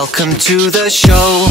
Welcome to the show.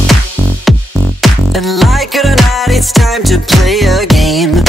And like it or not, it's time to play a game.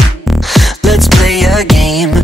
Let's play a game.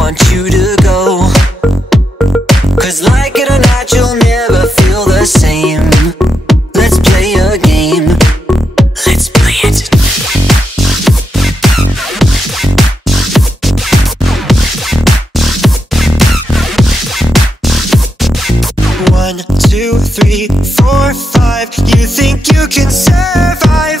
One, two, three, four, five. You think you can survive?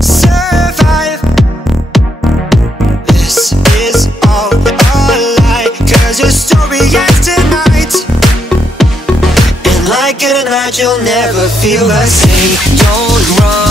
Survive. This is all a lie. Cause your story ends tonight. And like or not, you'll never feel the same. Don't run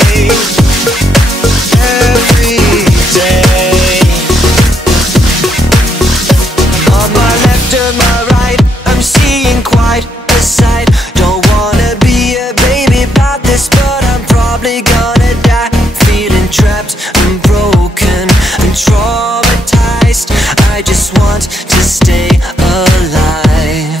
my right, I'm seeing quite a sight. Don't wanna be a baby about this, but I'm probably gonna die. Feeling trapped and broken and traumatized. I just want to stay alive.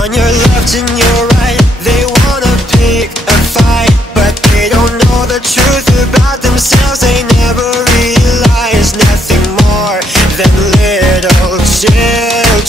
On your left and your right, they wanna pick a fight, but they don't know the truth about themselves.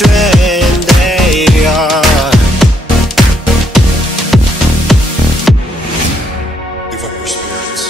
Children. They are. Your spirits.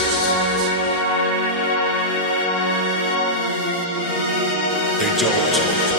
They don't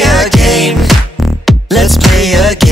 play a game. Let's play a game.